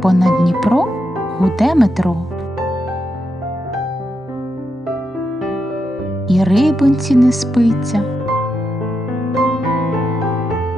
понад Дніпро гуде метро. І рибонці не спиться,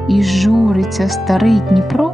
і журиться старий Дніпро,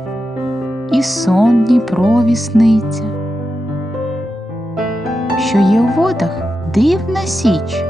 і сон Дніпрові сниться, що є у водах дивна січ,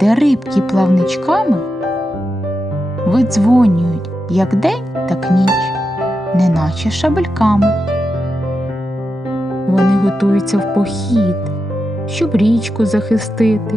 де рибки плавничками видзвонюють як день, так ніч, неначе шабельками. Вони готуються в похід, щоб річку захистити,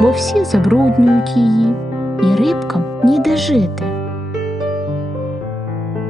бо всі забруднюють її, і рибкам ніде жити.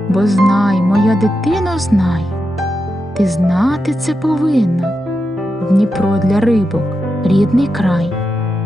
Бо знай, моя дитино, знай, ти знати це повинна. Дніпро для рибок, рідний край,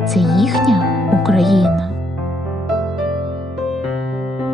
це їхня Україна.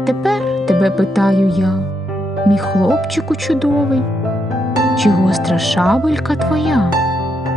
Тепер тебе питаю я, мій хлопчику чудовий, чи гостра шабелька твоя,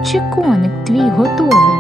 чи коник твій готовий,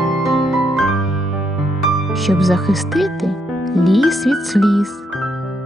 щоб захистити ліс від сліз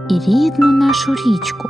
і рідну нашу річку,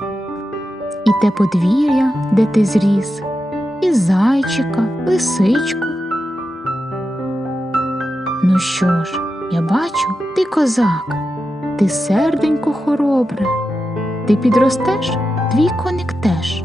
і те подвір'я, де ти зріс, і зайчика, лисичку. Ну що ж, я бачу, ти козак, ти серденько хоробре, ти підростеш, твій коник теж,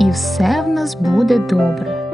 і все в нас буде добре.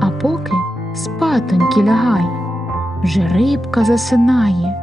А поки спатоньки лягай, вже рибка засинає,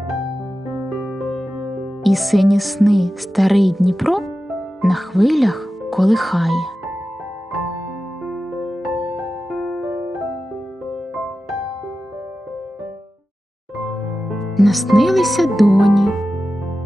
і сині сни старий Дніпро на хвилях колихає. Наснилися доні,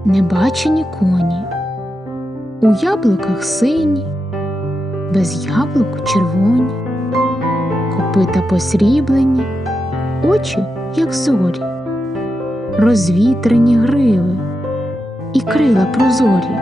небачені коні, у яблуках сині, без яблук червоні, копита посріблені, очі, як зорі, розвітрені гриви і крила прозорі.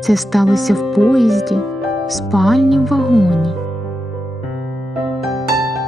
Це сталося в поїзді, в спальні вагоні.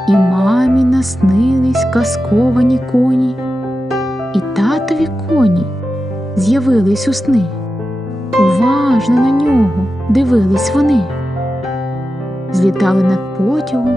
І мамі наснились казковані коні, і татові коні з'явились у сни. Уважно на нього дивились вони, злітали над потягом,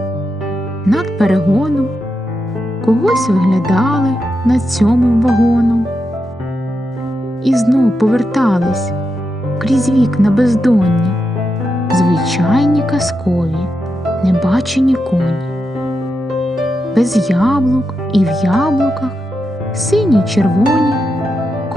над перегоном, когось виглядали над сьомим вагоном. І знов повертались крізь вікна бездонні, звичайні казкові, небачені коні без яблук і в яблуках, сині червоні,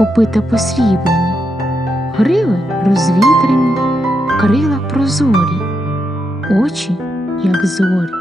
копита посріблені, гриви розвітрені, крила прозорі, очі, як зорі.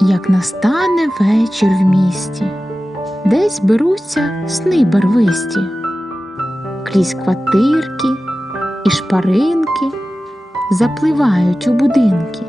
Як настане вечір в місті, десь беруться сни барвисті, крізь квартирки і шпаринки запливають у будинки.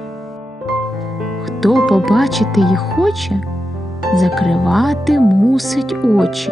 Хто побачити їх хоче, закривати мусить очі,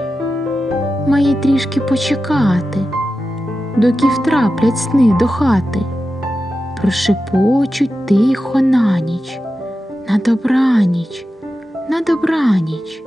має трішки почекати, доки втраплять сни до хати, прошепочуть тихо на ніч, на добраніч, на добраніч,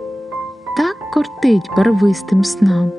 так кортить барвистим снам,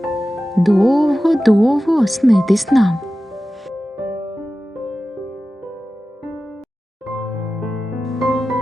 довго-довго снитись нам.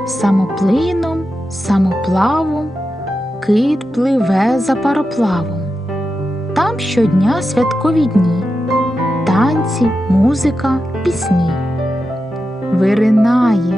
Самоплином, самоплавом кит пливе за пароплавом. Там щодня святкові дні, танці, музика, пісні. Виринає,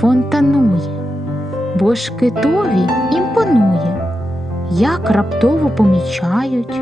фонтанує, бо ж китові імпонує, як раптово помічають,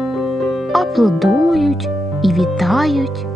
аплодують і вітають,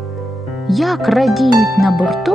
як радіють на борту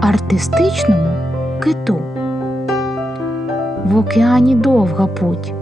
артистичному киту. В океані довга путь,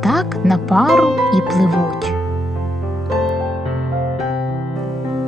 так на пару і пливуть.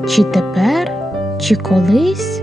Чи тепер, чи колись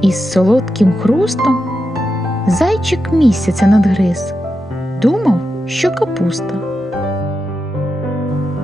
із солодким хрустом зайчик місяця надгриз, думав, що капуста.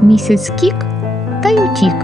Місяць кік та й утік,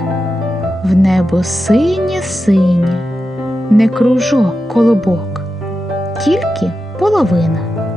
в небо синє синє, не кружок колобок, тільки половина.